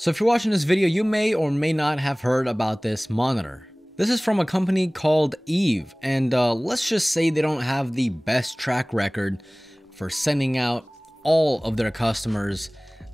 So if you're watching this video, you may or may not have heard about this monitor. This is from a company called Eve, and uh, let's just say they don't have the best track record for sending out all of their customers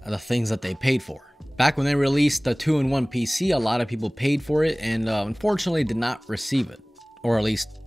the things that they paid for. Back when they released the 2-in-1 PC, a lot of people paid for it and uh, unfortunately did not receive it, or at least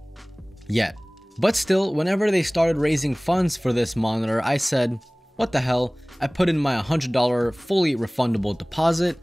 yet. But still, whenever they started raising funds for this monitor, I said, what the hell, I put in my $100 fully refundable deposit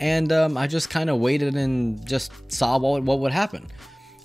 and um, I just kind of waited and just saw what, what would happen.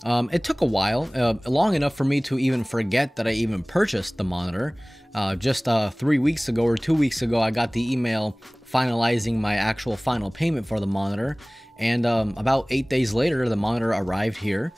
Um, it took a while, uh, long enough for me to even forget that I even purchased the monitor. Uh, just uh, three weeks ago or two weeks ago, I got the email finalizing my actual final payment for the monitor. And um, about eight days later, the monitor arrived here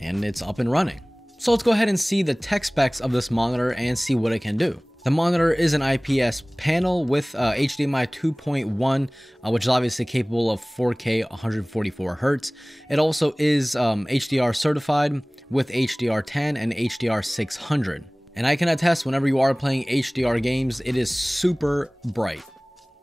and it's up and running. So let's go ahead and see the tech specs of this monitor and see what it can do. The monitor is an IPS panel with uh, HDMI 2.1, uh, which is obviously capable of 4K 144 Hz. It also is um, HDR certified with HDR10 and HDR 600. And I can attest whenever you are playing HDR games, it is super bright.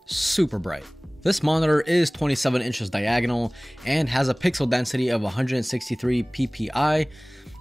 Super bright. This monitor is 27 inches diagonal and has a pixel density of 163 ppi.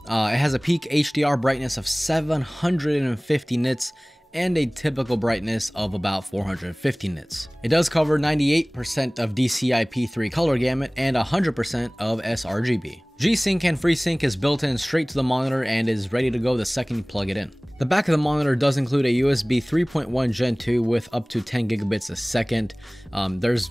Uh, it has a peak HDR brightness of 750 nits and a typical brightness of about 450 nits. It does cover 98% of DCI-P3 color gamut and 100% of sRGB. G-Sync and FreeSync is built in straight to the monitor and is ready to go the second you plug it in. The back of the monitor does include a USB 3.1 Gen 2 with up to 10 gigabits a second. Um, there's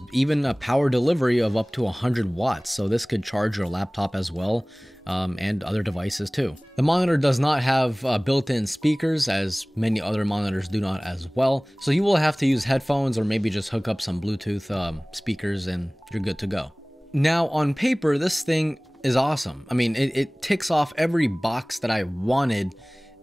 even a power delivery of up to 100 watts, so this could charge your laptop as well um, and other devices too. The monitor does not have uh, built-in speakers as many other monitors do not as well. So you will have to use headphones or maybe just hook up some Bluetooth um, speakers and you're good to go. Now on paper, this thing is awesome. I mean, it, it ticks off every box that I wanted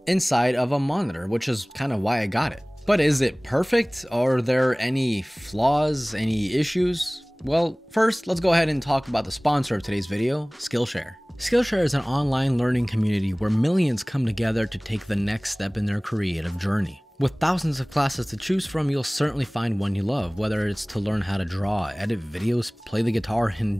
inside of a monitor, which is kind of why I got it. But is it perfect? Are there any flaws, any issues? Well, first, let's go ahead and talk about the sponsor of today's video, Skillshare. Skillshare is an online learning community where millions come together to take the next step in their creative journey. With thousands of classes to choose from, you'll certainly find one you love, whether it's to learn how to draw, edit videos, play the guitar, and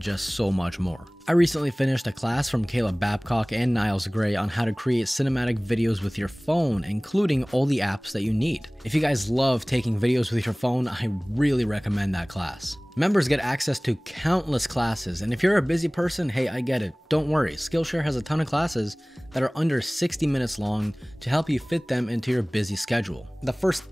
just so much more. I recently finished a class from Caleb Babcock and Niles Gray on how to create cinematic videos with your phone, including all the apps that you need. If you guys love taking videos with your phone, I really recommend that class. Members get access to countless classes, and if you're a busy person, hey, I get it. Don't worry, Skillshare has a ton of classes that are under 60 minutes long to help you fit them into your busy schedule. The first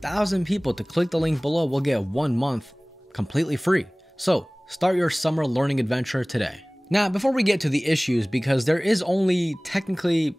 thousand people to click the link below will get one month completely free. So, start your summer learning adventure today. Now, before we get to the issues, because there is only technically,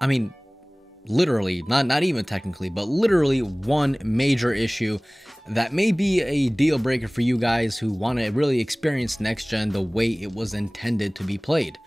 I mean, literally, not, not even technically, but literally one major issue that may be a deal breaker for you guys who want to really experience next gen the way it was intended to be played.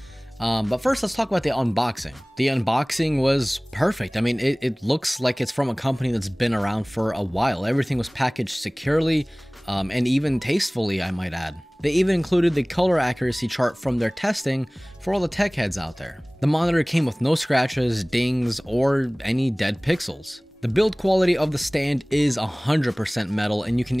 Um, but first, let's talk about the unboxing. The unboxing was perfect. I mean, it, it, looks like it's from a company that's been around for a while. Everything was packaged securely um, and even tastefully, I might add. They even included the color accuracy chart from their testing for all the tech heads out there. The monitor came with no scratches, dings, or any dead pixels. The build quality of the stand is 100% metal and you can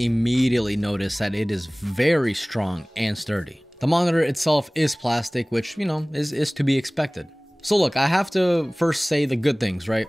immediately notice that it is very strong and sturdy. The monitor itself is plastic, which, you know, is, is to be expected. So look, I have to first say the good things, right?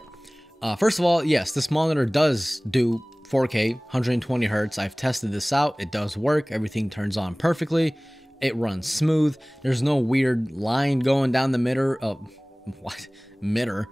Uh, first of all, yes, this monitor does do 4K, 120 hertz. I've tested this out. It does work. Everything turns on perfectly. It runs smooth. There's no weird line going down the middle. Uh, what? Mitter.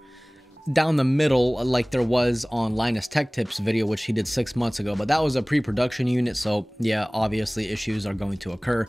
Down the middle, like there was on Linus Tech Tips video, which he did six months ago. But that was a pre-production unit, so yeah, obviously issues are going to occur.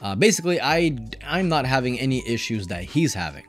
Uh, basically, I I'm not having any issues that he's having,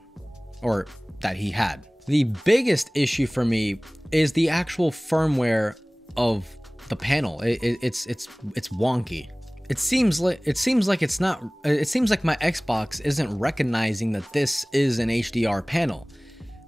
or that he had. The biggest issue for me is the actual firmware of the panel. It, it, it's it's it's wonky. It seems like it seems like it's not. It seems like my Xbox isn't recognizing that this is an HDR panel,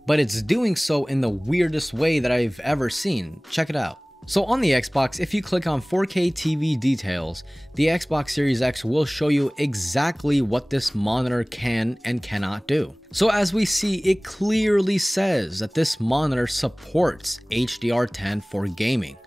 but it's doing so in the weirdest way that I've ever seen. Check it out. So on the Xbox, if you click on 4K TV details, the Xbox Series X will show you exactly what this monitor can and cannot do. So as we see, it clearly says that this monitor supports HDR10 for gaming.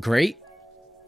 Great?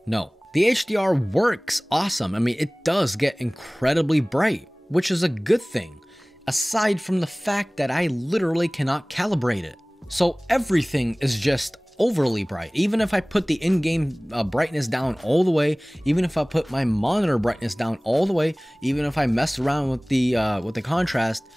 No. The HDR works awesome. I mean, it does get incredibly bright, which is a good thing, aside from the fact that I literally cannot calibrate it. So everything is just overly bright. Even if I put the in-game uh, brightness down all the way, even if I put my monitor brightness down all the way, even if I mess around with the uh, with the contrast,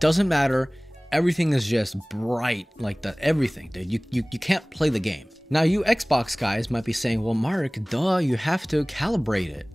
doesn't matter. Everything is just bright like that. Everything, dude. You, you you can't play the game. Now, you Xbox guys might be saying, "Well, Mark, duh, you have to calibrate it."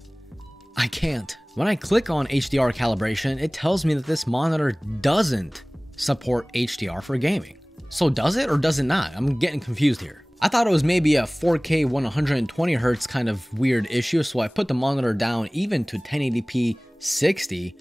I can't. When I click on HDR calibration, it tells me that this monitor doesn't support HDR for gaming. So does it or does it not? I'm getting confused here. I thought it was maybe a 4K 120 Hz kind of weird issue, so I put the monitor down even to 1080p 60,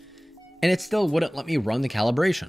and it still wouldn't let me run the calibration.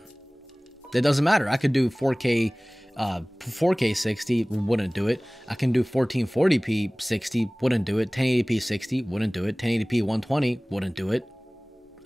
It doesn't matter. I could do 4K uh, 4K 60 wouldn't do it. I can do 1440p 60 wouldn't do it. 1080p 60 wouldn't do it. 1080p 120 wouldn't do it.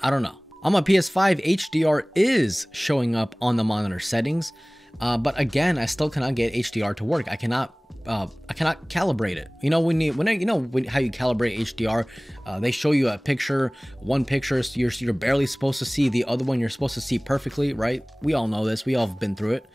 I don't know. On my PS5, HDR is showing up on the monitor settings, uh, but again, I still cannot get HDR to work. I cannot, uh, I cannot calibrate it. You know, when you, when you know when, how you calibrate HDR, uh, they show you a picture, one picture you're you're barely supposed to see, the other one you're supposed to see perfectly, right? We all know this. We all have been through it.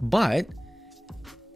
But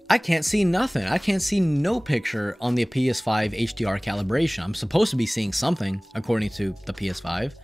I can't see nothing. I can't see no picture on the PS5 HDR calibration. I'm supposed to be seeing something according to the PS5,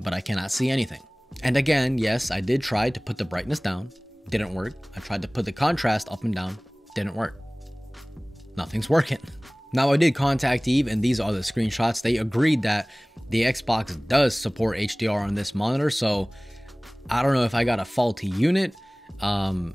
but I cannot see anything. And again, yes, I did try to put the brightness down didn't work. I tried to put the contrast up and down, didn't work. Nothing's working. Now I did contact Eve and these are the screenshots. They agreed that the Xbox does support HDR on this monitor. So I don't know if I got a faulty unit. Um,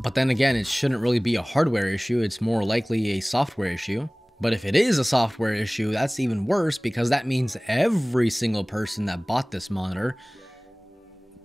but then again, it shouldn't really be a hardware issue. It's more likely a software issue. But if it is a software issue, that's even worse because that means every single person that bought this monitor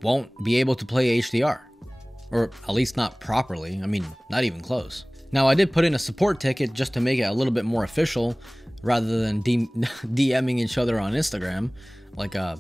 won't be able to play HDR or at least not properly. I mean, not even close. Now, I did put in a support ticket just to make it a little bit more official rather than DMing each other on Instagram like a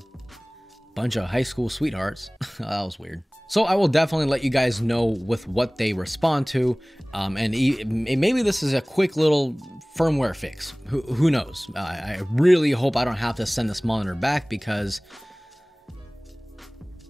bunch of high school sweethearts. that was weird. So I will definitely let you guys know with what they respond to. Um, and maybe this is a quick little firmware fix. Who, who knows? I really hope I don't have to send this monitor back because,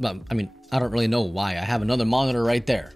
well, I mean, I don't really know why. I have another monitor right there.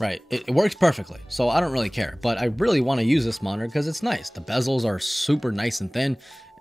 Right, it, it works perfectly, so I don't really care. But I really want to use this monitor because it's nice. The bezels are super nice and thin.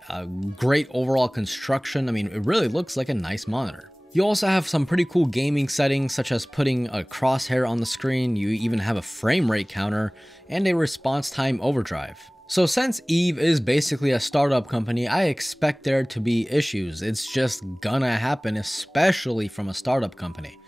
Uh, great overall construction. I mean, it really looks like a nice monitor. You also have some pretty cool gaming settings such as putting a crosshair on the screen, you even have a frame rate counter, and a response time overdrive. So since Eve is basically a startup company, I expect there to be issues. It's just gonna happen, especially from a startup company.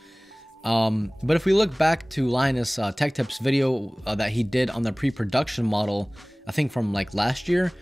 Um, but if we look back to Linus uh, Tech Tips video uh, that he did on the pre-production model, I think from like last year,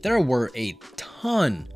there were a ton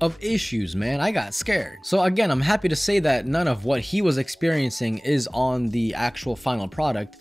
of issues, man. I got scared. So again, I'm happy to say that none of what he was experiencing is on the actual final product,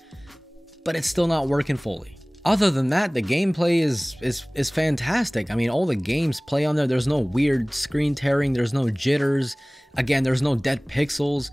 but it's still not working fully other than that, the gameplay is is is fantastic. I mean, all the games play on there. There's no weird screen tearing. There's no jitters. Again, there's no dead pixels.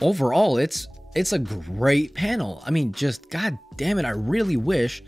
Overall, it's it's a great panel. I mean, just god damn it, I really wish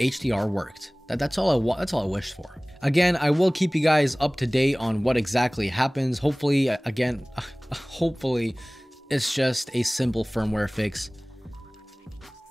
HDR worked. That, that's all I want. That's all I wish for. Again, I will keep you guys up to date on what exactly happens. Hopefully, again, hopefully, it's just a simple firmware fix.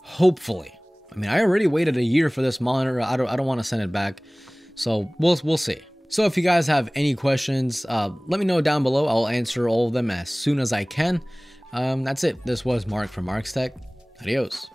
Hopefully. I mean, I already waited a year for this monitor. I don't, I don't want to send it back. So we'll, we'll see. So if you guys have any questions, uh, let me know down below. I'll answer all of them as soon as I can. Um, that's it. This was Mark from Mark's Tech. Adios.